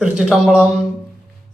திருச்சிற்றம்பலம்.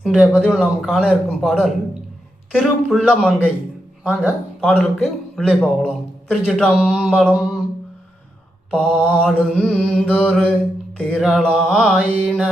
இன்றைய பதிவில் நாம் காண இருக்கும் பாடல் திருப்புள்ளமங்கை. வாங்க பாடலுக்கு உள்ளே போகலாம். திருச்சிற்றம்பலம் பாடுந்தொரு திரளாயின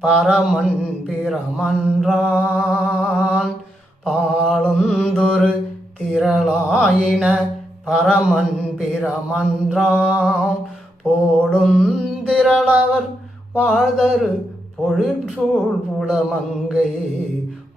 பரமன் பிரமன்றான். பாடுந்தொரு திரளாயின பரமன் பிரமன்றான். போடும் திரளவர் வாழ்தரு பொழிற்சூழ் புலமங்கை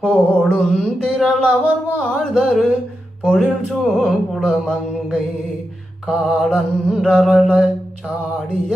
ஓடும் திரளவர் வாழ்தரு. பொழிற்சூழ் புலமங்கை காலன்றரள சாடிய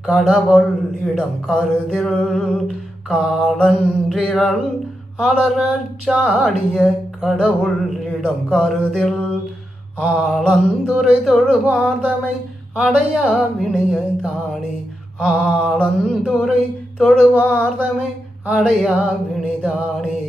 கடவுள் இடம் கருதில். காலன்றிரள் அலறச் சாடிய கடவுள் இடம் கருதில். ஆலந்துரை தொழுவாதமை அடையா வினைய தானே ஆலந்துரை தொழுவார்தமே அடையா வினைதானே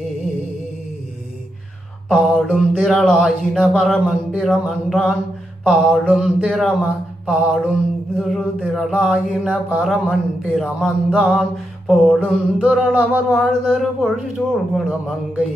பாடும் திரளாயின பரமன் பிரமன்றான் பாடும் திரம பாடும் திரு திரளாயின பரமன் பிரமந்தான். போடும் துரளவர் வாழ்தரு பொழில் சூழ்குண மங்கை.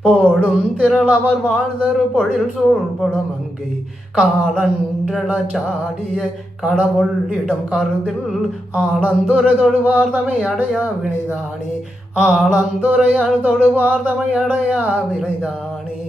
போடும் திரளவர் வாழ்தரு பொழில் சூழ்குண மங்கை. காலன்றள சாடிய கடவுளிடம் கருதில் ஆலந்துரை தொழுவார் தமை அடையா வினைதானே ஆலந்துரை தொழுவார் தமை அடையா வினைதானே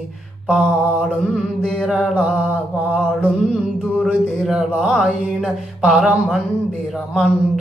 பாடும் திரளா பாடும் துரு திரளாயின பரமன்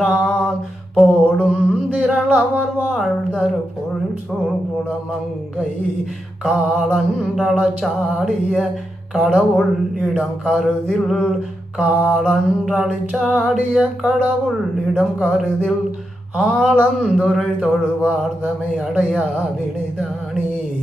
போடும் திரளவர் வாழ்தரு பொருள் சூழ்குணமங்கை காலண்டள சாடிய கடவுள் இடம் கருதில். காலன்றளி சாடிய கடவுள் இடம் கருதில். ஆலந்துரை தொழுவார்தமை அடையா வினைதானே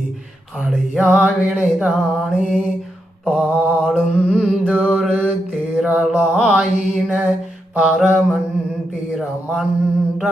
அடையா வினைதானே பாலுந்தொரு திரளாயின பரமன் பிரமன்றான்.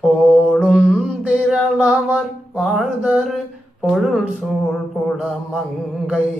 போலும் திரளவர் வாழ்தரு பொருள் சூழ் புலமங்கை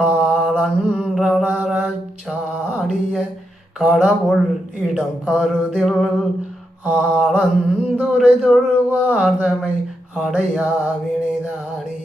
காலன்றளரச் சாடிய கடவுள் இடம் கருதில் ஆளந்துரை தொழுவார்தமை அடையா வினைதானே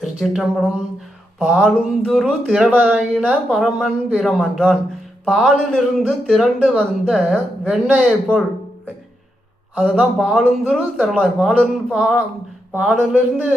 திருச்சிற்றம்பலம் பாலுந்துரு திரடாயின பரமன் பிரமன்றான். பாலிலிருந்து திரண்டு வந்த வெண்ணெயைப் போல். அதுதான் பாலுந்துரு திரளாய். பாலில் பா பாலிலிருந்து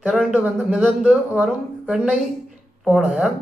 திரண்டு வந்து மிதந்து வரும் வெண்ணெய் போல.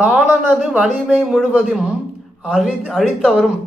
காலனது வலிமை முழுவதும் அழி அழித்தவரும்.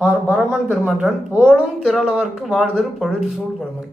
பர- பரமன் பெருமன்றன் போலும் திரளவர்க்கு வாழ்தல் பொழுது சூழ் பழமை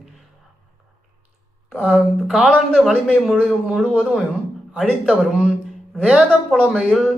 காலந்து வலிமை முழு முழுவதும் அழித்தவரும் வேத புலமையில்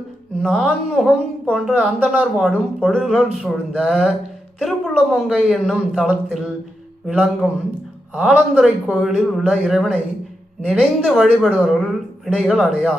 நான்முகம் போன்ற அந்தனர் வாடும் பொருள்கள் சூழ்ந்த திருப்புள்ளமொங்கை என்னும் தளத்தில் விளங்கும் ஆலந்துரை கோவிலில் உள்ள இறைவனை நினைந்து வழிபடுபவர்கள் வினைகள் அடையா.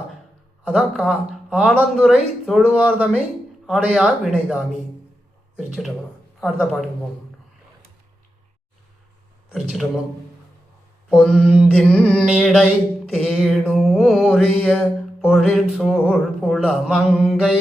அதான் கா ஆலந்துரை தொழுவார்தமை அடையா வினைதாமி. திருச்சிட்டம்பலம் அடுத்த பாட்டுக்கு போகணும் திருச்சிட்டம்பலம் பொந்தின்டை தேனூரிய பொழில் சூழ் புலமங்கை.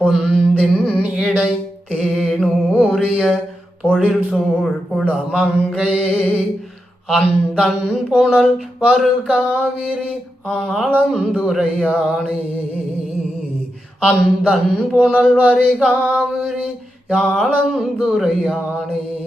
பொந்தின் இடை தேனூரிய பொழில் சூழ் புலமங்கை. அந்தன் புனல் வரு காவிரி ஆலந்துரையானே. அந்தன் புனல் வரி காவிரி யாழந்துரையானே.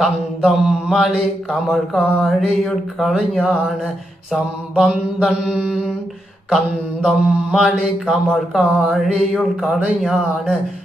கந்தம் மலி கமல் காழியுட்கலைஞான சம்பந்தன். கந்தம் மலி கமல் காழியுள்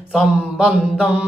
சம்பந்தம்.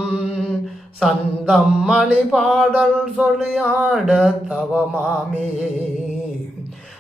சந்தம் மலி பாடல் சொல்லியாட தவமாமே.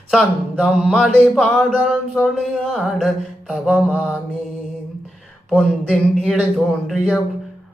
சந்தம் மணி பாடல் சொல்லியாட தவமாமி. பொந்தின் இடை தோன்றிய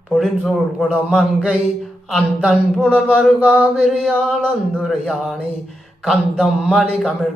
பொழின்சூழ் குடமங்கை அந்தன் புனல் வருகாவிரியாளந்துரையானை கந்தம் மலி கமிழ்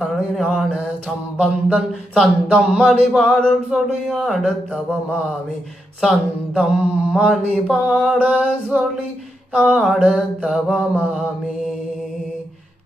கலையான சம்பந்தன் சந்தம் மலி பாடல் சொல்லியாட தவமாமி. சந்தம் மலி பாட சொல்லி ஆட தவமாமே.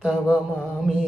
தவமாமே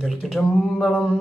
திருச்சிற்றம்பலம்.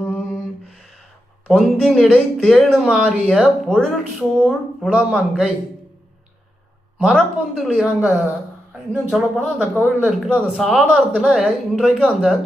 பொந்தினிடை தேடு மாறிய பொழில் சூழ் புலமங்கை. மரப்பொந்தில் இறங்க இன்னும் சொல்லப்போனால் அந்த கோவிலில் இருக்கிற அந்த சாளரத்தில் இன்றைக்கும் அந்த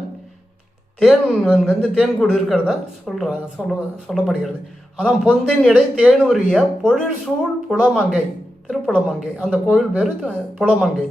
தேன் வந்து தேன்கூடு இருக்கிறத சொல்கிறாங்க சொல்ல சொல்லப்படுகிறது. அதான் பொந்தின் இடை தேனூரிய பொழிற்சூழ் புலமங்கை. திருப்புலமங்கை. அந்த கோவில் பேர் புலமங்கை.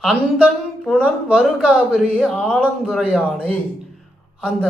அந்தன் புனல் வருகாவிரி ஆலந்துரையானை. அந்த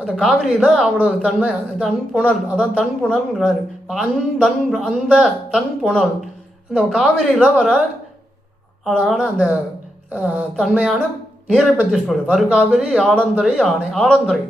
அந்த காவிரியில் அவ்வளோ தன்மை தன் புனல் அதான் தன் புனல்ங்கிறாரு. அந்தன் அந்த தன் புனல். அந்த காவிரியில் வர அழகான அந்த தன்மையான நீரை பற்றி சொல்லு. வருகாவிரி ஆலந்துறை யானை ஆலந்துறை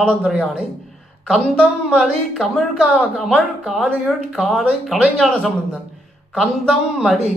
ஆலந்துறை யானை கந்தம் மலி கமிழ் கா கமல் காளியுள் காலை கலைஞான சம்பந்தன். கந்தம் மலி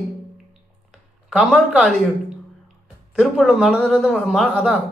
கமல் காளியுள் திருப்புள்ள மனதிலிருந்து ம அதான்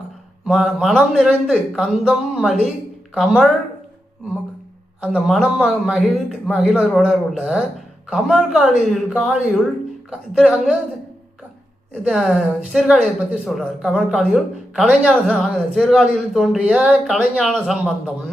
ம மனம் நிறைந்து கந்தம் மலி கமல் அந்த மனம் ம மகிழ் மகிழரோட உள்ள கமல் காளியுள் காளியுள் திரு அங்கே இது சீர்காழியை பற்றி சொல்கிறார் கமல் காளியுள் கலைஞான ச- சீர்காழியில் தோன்றிய கலைஞான சம்பந்தம்.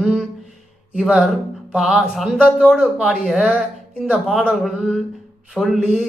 இவர் பா சந்தத்தோடு பாடிய இந்த பாடல்கள் சொல்லி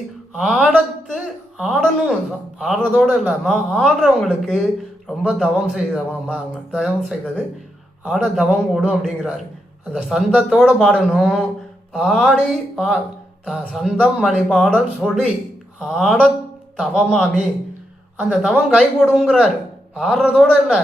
ஆடத்து ஆடணும் ஆடுறதோடு இல்லாமல் ஆடுறவங்களுக்கு ரொம்ப தவம் செய்தவங்க தவம் செய்தது ஆட தவம் கூடும் அப்படிங்கிறாரு. அந்த சந்தத்தோடு பாடணும். பாடி பா த சந்தம் மணி பாடல் சொல்லி ஆட தவமாமி. அந்த தவம் கைகூடுங்கிறாரு பாடுறதோடு இல்லை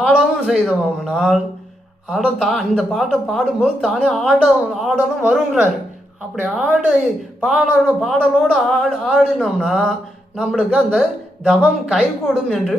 ஆடவும் செய்தவனால் ஆட தா இந்த பாட்டை பாடும்போது தானே ஆட ஆடலும் வருங்கிறாரு. அப்படி ஆடு பாடலோட பாடலோடு ஆடு ஆடினோம்னா நம்மளுக்கு அந்த தவம் கைகூடும் என்று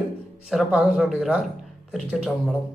சிறப்பாக சொல்லுகிறார் திருச்சிற்றம்பலம்.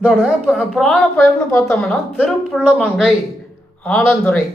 இதோட புராண பெயர்னு பார்த்தோம்னா திருப்புள்ளமங்கை ஆலந்துறை.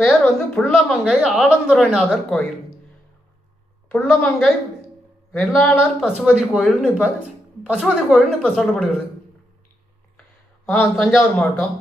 பெயர் வந்து புள்ளமங்கை ஆலந்துரைநாதர் கோயில். புள்ளமங்கை வெள்ளாளர் பசுபதி கோயில்னு இப்போ பசுபதி கோயில்னு இப்போ சொல்லப்படுகிறது. ஆ தஞ்சாவூர் மாவட்டம்.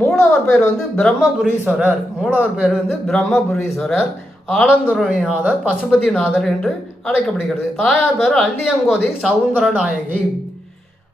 மூலவர் பேர் வந்து பிரம்மபுரீஸ்வரர். மூலவர் பேர் வந்து பிரம்மபுரீஸ்வரர். ஆலந்துரைநாதர் பசுபதிநாதர் என்று அழைக்கப்படுகிறது. தாயார் பேர் அள்ளியங்கோதி சவுந்தர நாயகி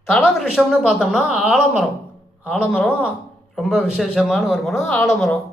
தலவிருஷம்னு பார்த்தோம்னா ஆலமரம். ஆலமரம் ரொம்ப விசேஷமான ஒரு மரம் ஆலமரம்.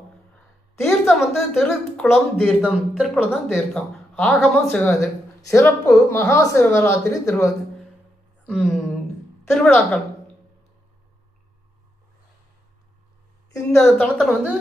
தீர்த்தம் வந்து திருக்குளம் தீர்த்தம். திருக்குளம் தான் தீர்த்தம். ஆகமம் சிவது சிறப்பு மகா சிவராத்திரி திருவ திருவிழாக்கள். இந்த தளத்தில் வந்து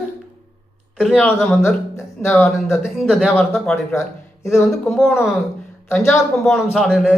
திருஞானசம்பந்தர் இந்த இந்த இந்த தேவாரத்தை பாடிடுறார் இது வந்து கும்பகோணம் தஞ்சாவூர் கும்பகோணம் சாலையில்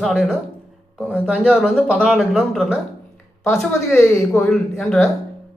சாலையில் தஞ்சாவூர் வந்து பதினாலு கிலோமீட்டரில் பசுபதி கோயில் என்ற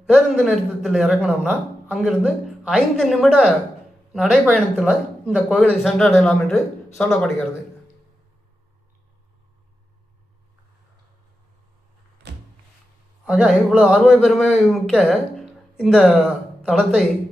பேருந்து நிறுத்தத்தில் இறங்கினோம்னா அங்கிருந்து ஐந்து நிமிட நடைப்பயணத்தில் இந்த கோவிலை சென்றடையலாம் என்று சொல்லப்படுகிறது. ஆக இவ்வளோ அருமை பெருமை மிக்க இந்த தலத்தை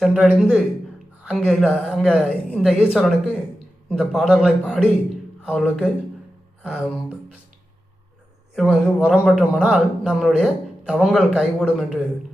சென்றடைந்து அங்கே அங்கே இந்த ஈஸ்வரனுக்கு இந்த பாடல்களை பாடி அவர்களுக்கு இவங்க வரம் பெற்றோமானால் நம்மளுடைய தவங்கள் கைகூடும் என்று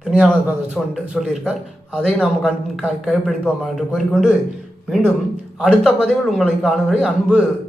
திருஞான சொண்டு சொல்லியிருக்கார். அதை நாம் கண் கை கைப்பிடிப்போம் என்று கூறிக்கொண்டு மீண்டும் அடுத்த பதிவில் உங்களை காணும் அன்பு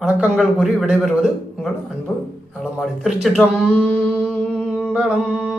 வணக்கங்கள் கூறி விடைபெறுவது உங்கள் அன்பு நலமாடி திருச்சிற்றம்பலம்